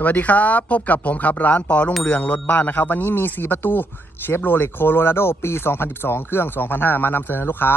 สวัสดีครับ พบกับผมครับ ร้านปอรุ่งเรืองรถบ้านนะครับ วันนี้มี 4 ประตูเชฟโรเล็กโคโลราโดปี 2012 เครื่อง 2005 มานำเสนอลูกค้า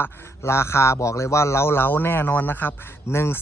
ราคาบอกเลยว่าเล้าๆแน่นอนนะครับ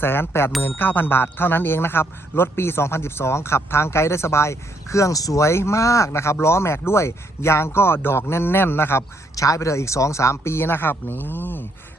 189,000 บาทเท่านั้นเองนะครับ รถปี 2012 ขับทางไกลได้สบาย เครื่องสวยมากนะครับ ล้อแม็กด้วย ยางก็ดอกแน่น ๆ นะครับ ใช้ไปเถอะอีก 2-3 ปีนะครับนี่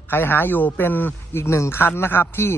ใครหาอยู่เป็นอีกหนึ่งคันนะครับที่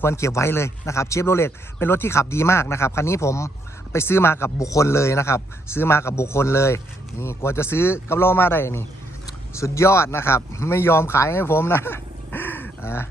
ควรเก็บไว้เลยนะครับเชฟโรเล็ตเป็นรถที่ขับดีมากนะครับคันนี้ผมไปซื้อมากับบุคคลเลยนะครับซื้อมากับบุคคลเลยนี่กว่าจะซื้อกับเรามาได้นี่ สุดยอดนะครับ ไม่ยอมขายให้ผมนะอะ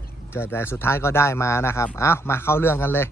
แต่สุดท้ายก็ได้มานะครับเอามาเข้าเรื่องกันเลย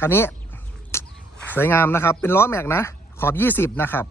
คันนี้สวยงามนะครับ เป็นล้อแม็กนะ ขอบ 20 นะครับ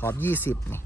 ขอบ 20 นี่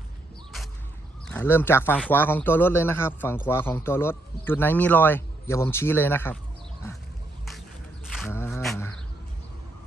เริ่มจากฝั่งขวาของตัวรถเลยนะครับ ฝั่งขวาของตัวรถ จุดไหนมีรอยเดี๋ยวผมชี้เลยนะครับ อ่า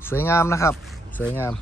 สวยงามนะครับ สวยงาม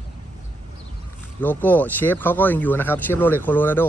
โลโก้เชฟเขาก็ยังอยู่นะครับ เชฟโรเล็กโคโลราโด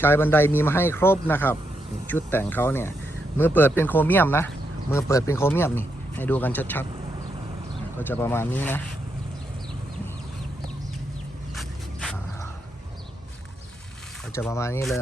ชายบันไดมีมาให้ครบนะครับ ชุดแต่งเขาเนี่ย มือเปิดเป็นโครเมียมนะ มือเปิดเป็นโครเมียมนี่ ให้ดูกันชัดๆ ก็จะประมาณนี้นะก็จะประมาณนี้เลย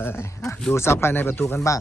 ดูซับภายในประตูกันบ้าง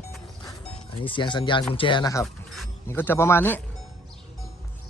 อันนี้เสียงสัญญาณกุญแจนะครับ นี่ก็จะประมาณนี้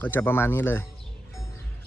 ก็จะประมาณนี้เลย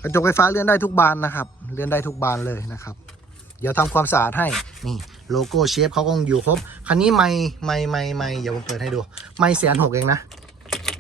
กระจกไฟฟ้าเลื่อนได้ทุกบานนะครับ เลื่อนได้ทุกบานเลยนะครับ เดี๋ยวทำความสะอาดให้ นี่โลโก้เชฟเขาคงอยู่ครบ คันนี้ไม่ไม่ไม่ไม่เดี๋ยวผมเปิดให้ดู ไม่แสนหกเองนะ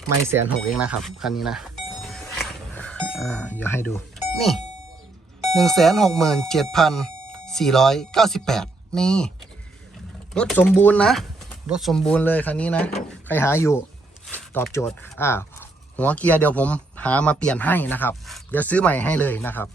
ไม่แสนหกเองนะครับ คันนี้นะ อ่า เดี๋ยวให้ดู นี่หนึ่งแสนหกหมื่นเจ็ดพันสี่ร้อยเก้าสิบแปดนี่ รถสมบูรณ์นะ รถสมบูรณ์เลยคันนี้นะ ใครหาอยู่ ตอบโจทย์ อ่า หัวเกียร์เดี๋ยวผมหามาเปลี่ยนให้นะครับ เดี๋ยวซื้อใหม่ให้เลยนะครับ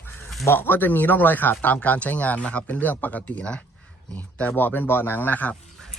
เบาะก็จะมีร่องรอยขาดตามการใช้งานนะครับ เป็นเรื่องปกตินะนี่แต่เบาะเป็นเบาะหนังนะครับ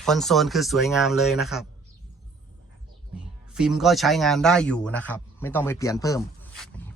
คอนโซลคือสวยงามเลยนะครับฟิล์มก็ใช้งานได้อยู่นะครับ ไม่ต้องไปเปลี่ยนเพิ่ม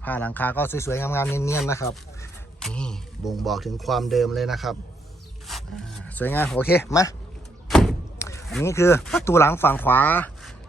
ผ้าหลังคาก็สวยๆงามๆเนียนๆนะครับนี่บ่งบอกถึงความเดิมเลยนะครับสวยงามโอเคมาอันนี้คือประตูหลังฝั่งขวา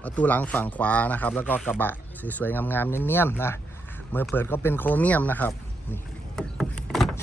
ประตูหลังฝั่งขวานะครับ แล้วก็กระบะสวยๆงามๆเนียนๆนะ เมื่อเปิดก็เป็นโครเมียมนะครับ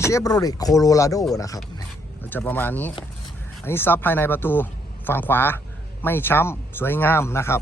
เชฟโรเลตโคโลราโดนะครับจะประมาณนี้ อันนี้ซับภายในประตูฝั่งขวาไม่ช้ำสวยงามนะครับ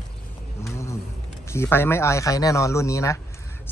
ขี่ไปไม่อายใครแน่นอนรุ่นนี้นะ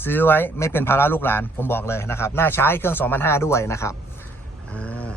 ซื้อไว้ไม่เป็นภาระลูกหลานผมบอกเลยนะครับ น่าใช้เครื่อง2005ด้วยนะครับอ่า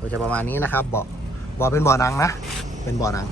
ก็จะประมาณนี้นะครับเบาะเบาะเป็นเบาะหนังนะ เป็นเบาะหนัง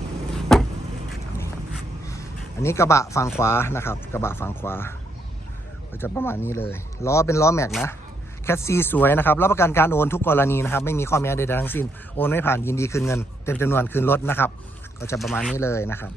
อันนี้กระบะฝั่งขวานะครับ กระบะฝั่งขวา ก็จะประมาณนี้เลย ล้อเป็นล้อแม็กนะ แคสซีสวยนะครับ รับประกันการโอนทุกกรณีนะครับ ไม่มีข้อแม้ใดๆทั้งสิ้น โอนไม่ผ่านยินดีคืนเงิน เต็มจำนวนคืนรถนะครับ ก็จะประมาณนี้เลยนะครับ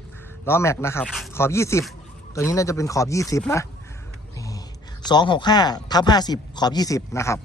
ล้อแม็กนะครับ ขอบ 20 ตัวนี้น่าจะเป็นขอบ 20 นะ265ทับ50 ขอบ 20 นะครับ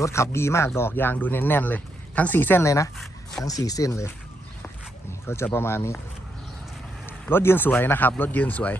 รถขับดีมากดอกยางดูแน่นๆเลย ทั้ง 4 เส้นเลยนะ ทั้ง 4 เส้นเลย ก็จะประมาณนี้ รถยืนสวยนะครับ รถยืนสวย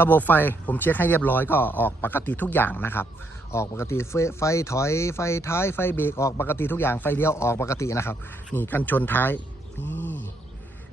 ระบบไฟผมเช็คให้เรียบร้อยก็ออกปกติทุกอย่างนะครับ ออกปกติไฟถอยไฟท้ายไฟเบรกออกปกติทุกอย่างไฟเลี้ยวออกปกตินะครับนี่กันชนท้ายนี่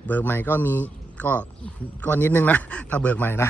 เบิกใหม่ก็มีก็ก็นิดนึงนะ ถ้าเบิกใหม่นะ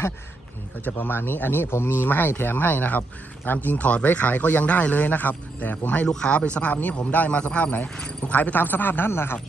ก็จะประมาณนี้อันนี้ผมมีมาให้แถมให้นะครับ ตามจริงถอดไว้ขายก็ยังได้เลยนะครับ แต่ผมให้ลูกค้าไปสภาพนี้ผมได้มาสภาพไหน ผมขายไปตามสภาพนั้นนะครับ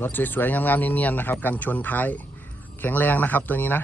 รถสวยๆงามๆเนียนๆนะครับ กันชนท้าย แข็งแรงนะครับตัวนี้นะ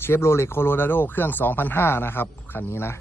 เชฟโรเล็กโคโลราโดเครื่อง 2005 นะครับ คันนี้นะ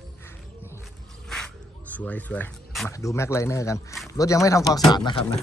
สวยสวยมาดูแม็กไลเนอร์กัน รถยังไม่ทำความสะอาดนะครับนะ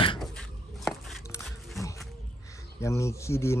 ะยังมีขี้ดิน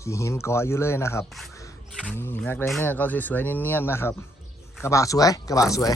ขี้หินเกาะอยู่เลยนะครับนี่แม็กไลเนอร์ก็สวยๆเนียนๆนะครับ กระบะสวยกระบะสวย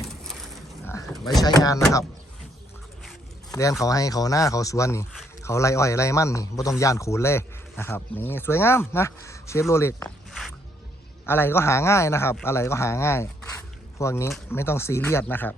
ไว้ใช้งานนะครับเรียนเขาให้เขาหน้าเขาสวนนี่ เขาไล่อ้อยไล่มั่นนี่ไม่ต้องย่านขูนเลย นะครับนี่สวยงามนะเชฟโรเล็กอะไรก็หาง่ายนะครับ อะไรก็หาง่าย พวกนี้ไม่ต้องซีเรียสนะครับ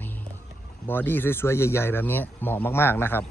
นี่บอดี้สวยๆ ใหญ่ ๆ แบบนี้เหมาะมากๆนะครับ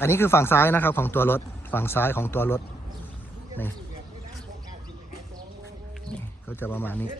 อันนี้คือฝั่งซ้ายนะครับของตัวรถฝั่งซ้ายของตัวรถนี่นี่ก็จะประมาณนี้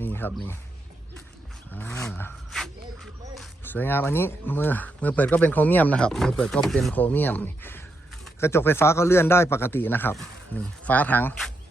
นี่ครับนี่อ่า สวยงามอันนี้มือมือเปิดก็เป็นโครเมียมนะครับมือเปิดก็เป็นโครเมียมกระจกไฟฟ้าก็เลื่อนได้ปกตินะครับนี่ฟ้าถัง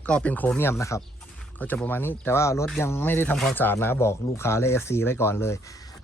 ก็เป็นโครเมียมนะครับก็จะประมาณนี้แต่ว่ารถยังไม่ได้ทำความสะอาดนะบอกลูกค้าและเอฟซีไว้ก่อนเลย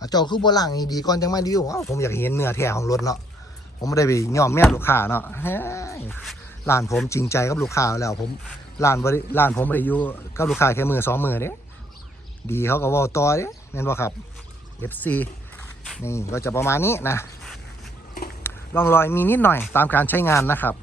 เจ้าคือโบล่างดีก่อนจังไมาดีว้าผมอยากเห็นเนื้อแท้ของรถเนาะผมไม่ได้ไปย่อมแม่ลูกค้าเนาะเฮ้ยร้านผมจริงใจกับลูกค้าแล้วผมร้านบริร้านผมบริยูกับลูกค้าแค่มือสองมือเด้ดีเขาก็ว่าต่อเด้แม่นบ่ครับ FC นี่ก็จะประมาณนี้นะร่องรอยมีนิดหน่อยตามการใช้งานนะครับ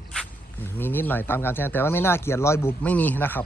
มีนิดหน่อยตามการใช้งานแต่ว่าไม่น่าเกลียดรอยบุบไม่มีนะครับ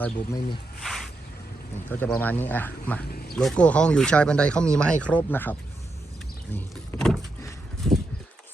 รอยบุบไม่มีนี่ก็จะประมาณนี้อะมาโลโก้เขาอยู่ชายบันไดเขามีมาให้ครบนะครับนี่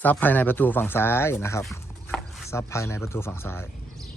ซับภายในประตูฝั่งซ้ายนะครับซับภายในประตูฝั่งซ้าย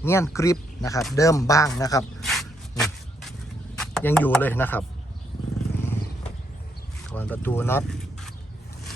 เนียนกริปนะครับ เดิมบ้างนะครับยังอยู่เลยนะครับ ก่อนประตูน็อต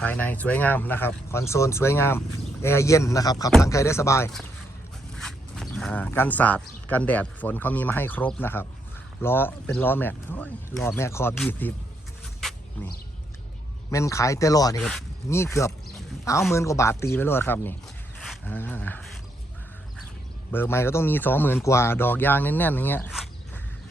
ภายในสวยงามนะครับคอนโซลสวยงามแอร์เย็นนะครับขับทางไกลได้สบายอ่ากันสาดกันแดดฝนเขามีมาให้ครบนะครับล้อเป็นล้อแม็กล้อแม็กขอบยี่สิบนี่เมนขายแต่ล้อนี่ครับนี่เกือบเอาหมื่นกว่าบาทตีไปเลยครับนี่เบอร์ใหม่ก็ต้องมีสองหมื่นกว่าดอกยางแน่นๆอย่างเงี้ย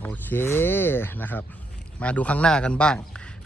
โอเคนะครับ มาดูข้างหน้ากันบ้าง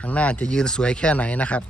ข้างหน้าจะยืนสวยแค่ไหนนะครับ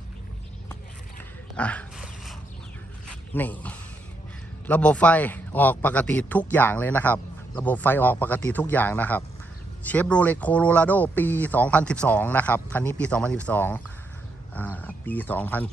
อะนี่ ระบบไฟออกปกติทุกอย่างเลยนะครับ ระบบไฟออกปกติทุกอย่างนะครับเชฟโรเลตโคโรราโดปี 2012 นะครับ คันนี้ปี 2012 อ่า ปี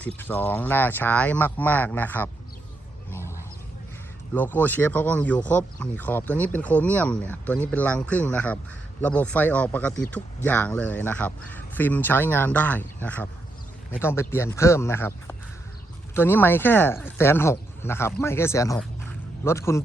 2012 น่าใช้มาก ๆ นะครับ โลโก้เชฟเขาก็อยู่ครบนี่ขอบตัวนี้เป็นโครเมียมเนี่ยตัวนี้เป็นรังพึ่งนะครับ ระบบไฟออกปกติทุกอย่างเลยนะครับ ฟิล์มใช้งานได้นะครับ ไม่ต้องไปเปลี่ยนเพิ่มนะครับ ตัวนี้ไม่แค่แสนหกนะครับ ไม่แค่แสนหกรถคุณ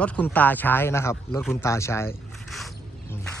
รถคุณตาใช้นะครับรถคุณตาใช้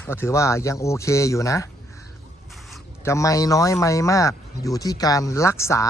ก็ถือว่ายังโอเคอยู่นะ จะไม่น้อยไม่มากอยู่ที่การรักษา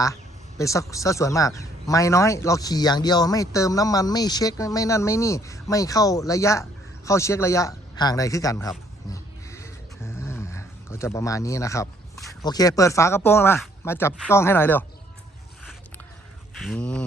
เป็นสสัดส่วนมาก ไม่น้อยเราขี่อย่างเดียวไม่เติมน้ำมันไม่เช็คไม่นั่นไม่นี่ ไม่เข้าระยะเข้าเช็คระยะห่างใดคือกันครับก็จะประมาณนี้นะครับ โอเค เปิดฝากระโปรงมามาจับกล้องให้หน่อยเร็วนี่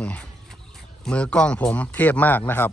มือกล้องผมเทพมากนะครับ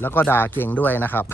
แล้วก็ด่าเก่งด้วยนะครับ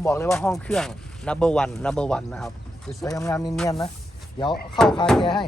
ผมบอกเลยว่าห้องเครื่อง number one number one นะครับสวยๆงามๆเนียนๆนะ เดี๋ยวเข้าคาแกให้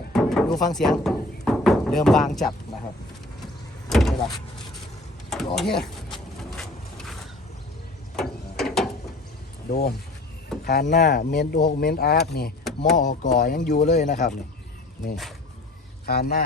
ดูฟังเสียง เดิมบางจัดนะครับนี่ละโอเคโดมคานหน้าเมนโดเมนอาร์ตนี่หม้อออกอยังอยู่เลยนะครับนี่นี่คานหน้า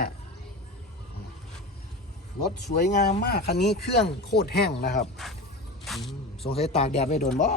รถสวยงามมากคันนี้เครื่องโคตรแห้งนะครับ สงสัยตากแดดไม่โดนบ่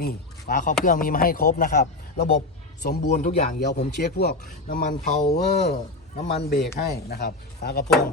นี่ฝาครอบเครื่องมีมาให้ครบนะครับ ระบบสมบูรณ์ทุกอย่างเดี๋ยวผมเช็คพวกน้ำมันพาวเวอร์น้ำมันเบรกให้นะครับ ฝากระโปรง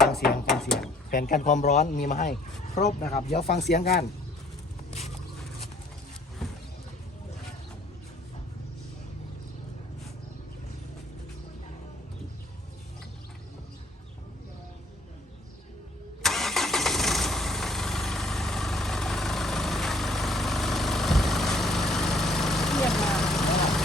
ฟังเสียงฟังเสียง แผ่นกันความร้อนมีมาให้ ครบนะครับ เดี๋ยวฟังเสียงกัน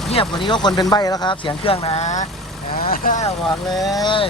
เงียบว่านี้ก็คนเป็นใบแล้วครับ เสียงเครื่องนะอ่าบอกเลย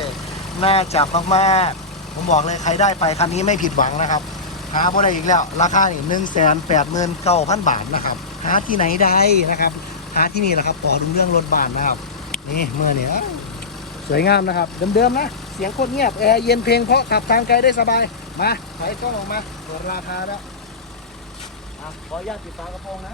น่าจับมากๆ ผมบอกเลยใครได้ไปคันนี้ไม่ผิดหวังนะครับ หาบ่ได้อีกแล้ว ราคานี่หนึ่งแสนแปดหมื่นเก้าพันบาทนะครับ หาที่ไหนได้นะครับ หาที่นี่แหละครับต่อถึงเรื่องรถบ้านนะครับ นี่เมื่อเนี่ยสวยงามนะครับ เดิมๆนะ เสียงโคตรเงียบแอร์เย็นเพลงเพราะขับทางไกลได้สบาย มาถอยกล้องออกมาตรวจราคาแล้วอะขออนุญาตปิดฝากระโปรงนะ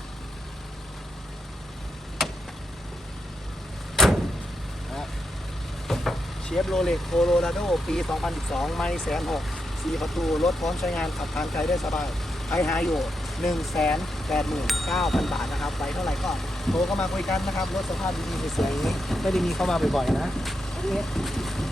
เชฟโรเล็กโคโลราโดปี 2012 ไม่แสนหกสี่ประตู รถพร้อมใช้งานขับทางไกลได้สบายใครหาอยู่ 1 8 9 0 0 0 บาทนะครับ ไปเท่าไหร่ก็โทรเข้ามาคุยกันนะครับ รถสภาพดีๆสวยๆไม่ได้มีเข้ามาบ่อยๆนะ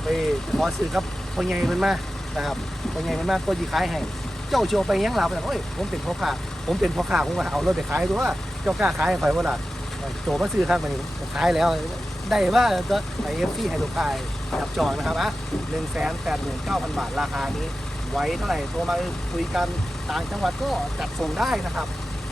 ไปขอซื้อครับพอใหญ่มันมานะครับพอใหญ่มันมาก็ยีขายให้เจ้าโจไปยังเราไปโอ้ยผมเป็นพ่อค้าผมเป็นพ่อค้าผมก็เอารถไปขายตัวเจ้ากล้าขายให้ใครวะล่ะ โจมาซื้อครับวันนี้ขายแล้ว ได้ว่าจะไอเอฟซีให้ลูกค้าจับจองนะครับอะหนึ่งแสนแปดหมื่นเก้าพันบาทราคานี้ ไว้เท่าไหร่โทรมาคุยกันต่างจังหวัดก็จัดส่งได้นะครับ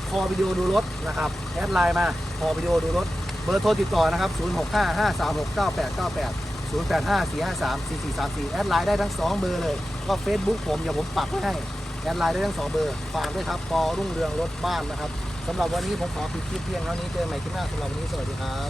คอวิดีโอดูรถนะครับแอดไลน์มาคอวิดีโอดูรถเบบอร์โทรติดต่อนะครับ 0655369898 0854534434 แอดไลน์ได้ทั้ง 2 เบอร์เลย ก็ Facebook ผม เดี๋ยวผมปักไว้ให้ แอดไลน์ได้ทั้ง 2 เบอร์ ฝากด้วยครับ ปอรุ่งเรืองรถบ้านนะครับ สำหรับวันนี้ผมขอปิดคลิปเพียงเท่านี้เจอกันใหม่คลิปหน้าสำหรับวันนี้สวัสดีครับ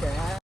แก